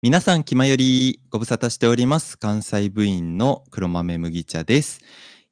皆さん、気まよりご無沙汰しております。関西部員の黒豆麦茶です。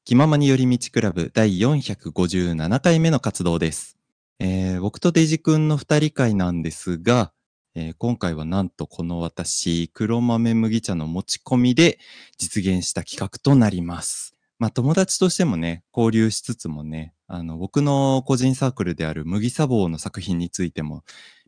気ままに寄り道クラブ第457回目の活動です。えー僕とデジ君の二人会なんですが、えー今回はなんとこの私、黒豆麦茶の持ち込みで実現した企画となります。まあ友達としてもね、交流しつつもね、あの、僕の個人サークルである麦茶房の作品についても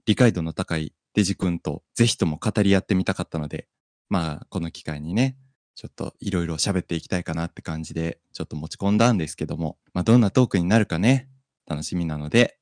理解度の高いデジ君とぜひとも語り合ってみたかったので、まあ、この機会にね、ちょっといろいろ喋っていきたいかなって感じで、ちょっと持ち込んだんですけども、まあ、どんなトークになるかね、楽しみなので、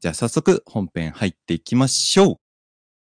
じゃあ早速本編入っていきましょう。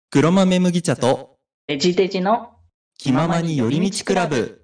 黒豆麦茶とデジデジの気ままに寄り道クラブ。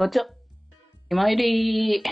こんにち？は。今入り。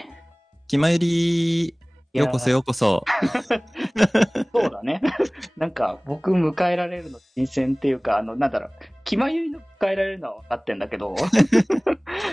気まより、ようこそようこそ。そうだね。なんか、僕迎えられるの新鮮っていうか、あの、なんだろう、気まゆいの迎えられるのは分かってんだけど、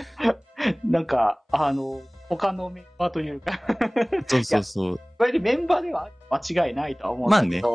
なんか、あの、他のメンバーというか、いそうそうそう。わゆるメンバーでは間違いないとは思うんだけど、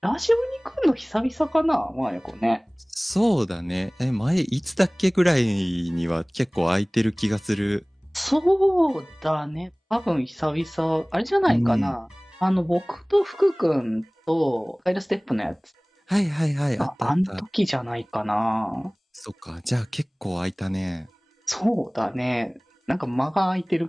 ラジオに来るの久々かな、まあやこね。そうだね。え、前、いつだっけぐらいには結構空いてる気がする。そうだね。多分久々、あれじゃないかな。あの、僕と福君と、カイルステップのやつ。はいはいはい、あ。あん時じゃないかな。そっか。じゃあ結構空いたね。そうだね。なんか間が空いてる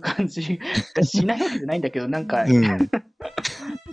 感じがしないわけじゃないんだけど、なんか、うん。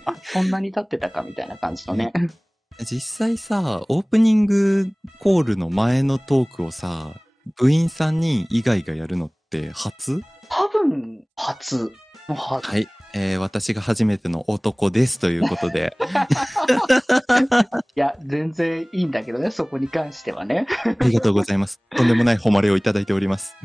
あ、そんなに経ってたかみたいな感じのね。実際さ、オープニングコールの前のトークをさ、部員3人以外がやるのって初？多分、初のはず。はい。えー私が初めての男ですということで。いや、全然いいんだけどね、そこに関してはね。ありがとうございます。とんでもない誉れをいただいております。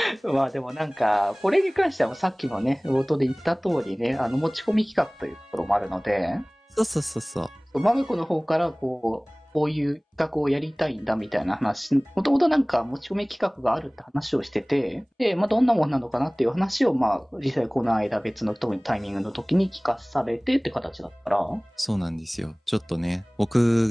まあでもなんか、これに関してはさっきのね、冒頭で言った通りね、あの持ち込み企画というところもあるので、そうそうそうそう。マメコの方からこう、こういう企画をやりたいんだみたいな話、もともとなんか持ち込み企画があるって話をしてて、で、まあどんなもんなのかなっていう話を、まあ実際この間別のタイミングの時に聞かされてって形だったから、そうなんですよ。ちょっとね、僕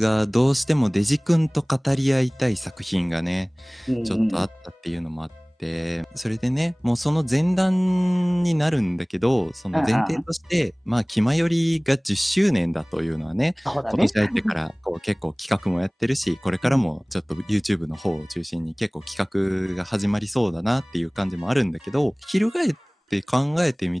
がどうしてもデジ君と語り合いたい作品がね、ちょっとあったっていうのもあって、それでね、もうその前段になるんだけど、その前提として、まあ、気まよりが10周年だというのはね、ね今年。入ってからこう結構企画もやってるし、これからもちょっと YouTube の方を中心に結構企画が始まりそうだなっていう感じもあるんだけど、翻って考えてみ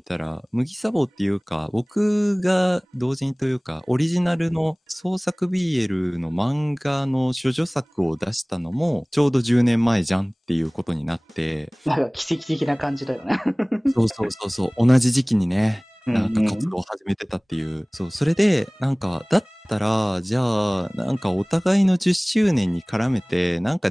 たら、麦サボっていうか、僕が同時にというか、オリジナルの創作 BL の漫画の処女作を出したのも、ちょうど10年前じゃんっていうことになって、なんか奇跡的な感じだよね。そうそうそうそう、同じ時期にね、なんかうんうん活動を始めてたっていう。そう、それで、なんか、だったら、じゃあ、なんかお互いの10周年に絡めて、なんか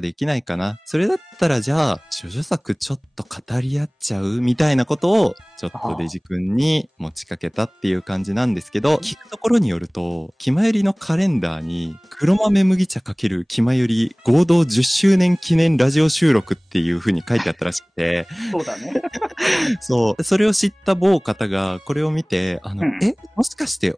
できないかな？それだったら、じゃあ、処女作ちょっと語り合っちゃう？みたいなことを、ちょっとデジ君に持ちかけたっていう感じなんですけど、聞くところによると、気まよりのカレンダーに、黒豆麦茶かける気まより合同10周年記念ラジオ収録っていう風に書いてあったらしくて、そうだね。そう。それを知った某方が、これを見て、あの、うんえ、もしかして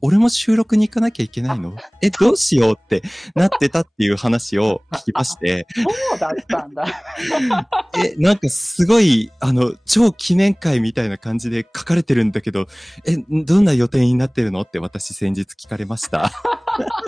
俺も収録に行かなきゃいけないの？え、どうしようってなってたっていう話を聞きまして、そうだったんだ。え、なんかすごい、あの、超記念会みたいな感じで書かれてるんだけど、え、どんな予定になってるの？って私先日聞かれました。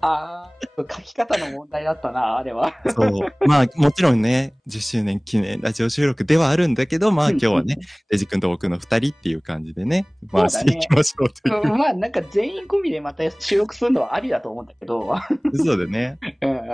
ああ、書き方の問題だったな、あれは。そう。まあ、もちろんね、10周年記念ラジオ収録ではあるんだけど、まあ今日はね、デジ君と僕の二人っていう感じでね、回していきましょうという。うんまあなんか全員込みでまた収録するのはありだと思うんだけど、そうだね。うんうん、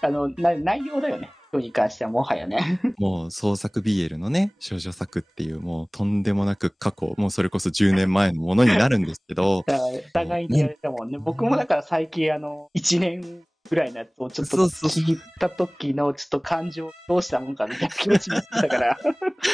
あのな内容だよね。今日に関してはもはやね。もう創作 BL のね、少女作っていうもうとんでもなく過去、もうそれこそ10年前のものになるんですけど、お互いにやれたもんね。僕もだから最近あの、1年ぐらいのやつをちょっと聞いた時のちょっと感情どうしたもんかみたいな気持ちになってたから。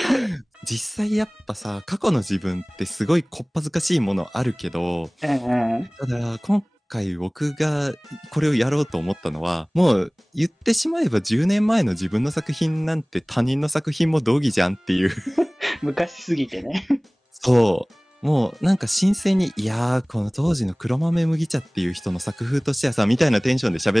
実際やっぱさ、過去の自分ってすごいこっぱずかしいものあるけど、うんうん。ただ今回僕がこれをやろうと思ったのは、もう言ってしまえば10年前の自分の作品なんて他人の作品も同義じゃんっていう。昔すぎてね。そう。もうなんか新鮮に、いやー、この当時の黒豆麦茶っていう人の作風としてはさ、みたいなテンションで喋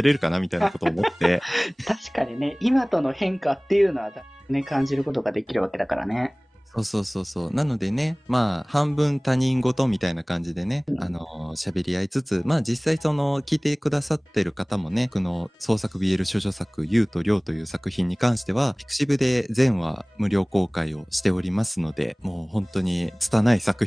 れるかなみたいなことを思って。確かにね、今との変化っていうのはね、感じることができるわけだからね。そうそうそうそう。なのでね、まあ、半分他人事みたいな感じでね、うんあの、喋り合いつつ、まあ実際その、聞いてくださってる方もね、この創作 BL 少女作、ゆうとりょうという作品に関しては、ピクシブで全話無料公開をしておりますので、もう本当に拙い作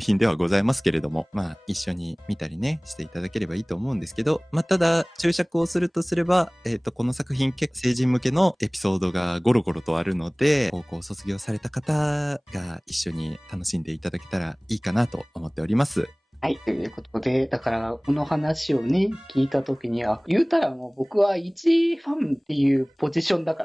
品ではございますけれども、まあ一緒に見たりね、していただければいいと思うんですけど、まあただ、注釈をするとすれば、えっ、と、この作品結構成人向けのエピソードがゴロゴロとあるので、高校を卒業された方が一緒に楽しんでいただけたらいいかなと思っております。はい、ということで、だから、この話をね、聞いたときには、言うたらもう僕は一ファンっていうポジションだか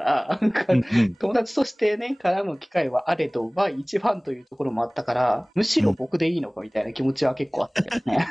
ら、なんかうん友達としてね、絡む機会はあれど、まあ一ファンというところもあったから、むしろ僕でいいのかみたいな気持ちは結構あったけどね。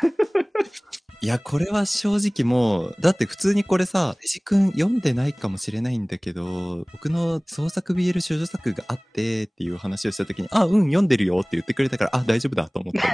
いや、これは正直もう、だって普通にこれさ、デジ君読んでないかもしれないんだけど、僕の創作 BL 少女作があってっていう話をした時に、あ、うん、読んでるよって言ってくれたから、あ、大丈夫だと思った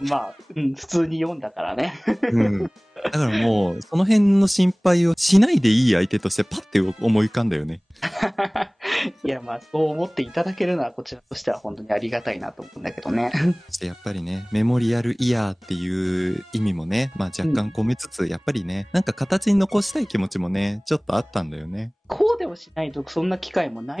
まあ、うん、普通に読んだからね。の。うん。だからもう、その辺の心配をしないでいい相手としてパッて思い浮かんだよね。いや、まあ、そう思っていただけるのは、こちらとしては本当にありがたいなと思うんだけどね。そしてやっぱりね、メモリアルイヤーっていう意味もね、まあ若干込めつつ、やっぱりね、なんか形に残したい気持ちもね、ちょっとあったんだよね。こうでもしないと、そんな機会もな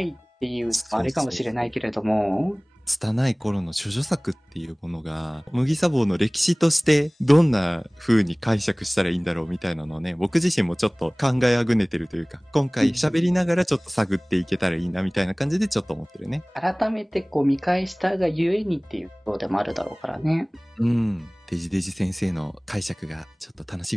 いっていうあれかもしれないけれども、拙い頃の処女作っていうものが、麦茶房の歴史としてどんな風に解釈したらいいんだろうみたいなのをね、僕自身もちょっと考えあぐねてるというか、今回喋りながらちょっと探っていけたらいいなみたいな感じでちょっと思ってるね。改めてこう見返したがゆえにっていうところでもあるだろうからね。うん。デジデジ先生の解釈がちょっと楽し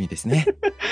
みですね。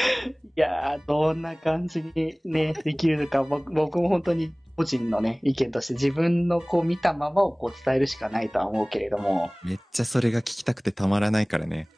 いやー、どんな感じにね、できるのか、僕僕も本当に個人のね、意見として自分のこう見たままをこう伝えるしかないとは思うけれども、めっちゃそれが聞きたくてたまらないからね。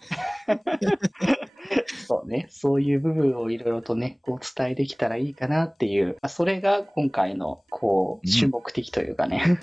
そうね、そういう部分をいろいろとね、こう伝えできたらいいかなっていう、まあ、それが今回のこう、うん主目的というかね。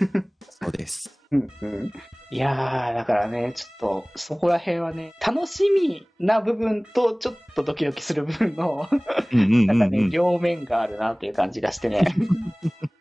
そうです。うんうんいやー、だからね、ちょっと、そこら辺はね、楽しみな部分と、ちょっとドキドキする部分の、うんうんうん、なんかね、うん。両面があるなっていう感じがしてね。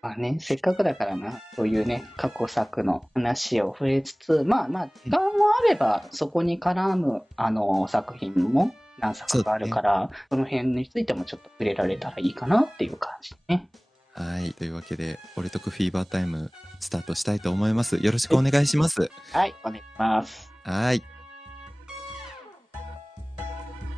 まあね、せっかくだからな、そういうね、過去作の話を触れつつ、まあまあ、時間もあれば、そこに絡む、あの、作品も何作かあるから、そ,、の辺についてもちょっと触れられたらいいかなっていう感じね。はい。というわけで、俺とくフィーバータイムスタートしたいと思います。よろしくお願いします。はい、お願いします。はい。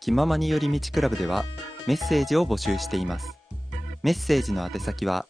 気ままにより道クラブではメッセージを募集しています。メッセージの宛先は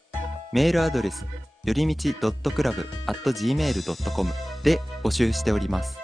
メールアドレスよりみち .club.gmail.com で募集しております。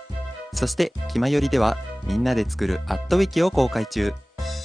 そして、きまよりではみんなで作るアットウィキを公開中。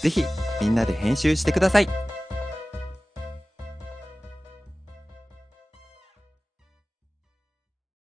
ぜひ、みんなで編集してください。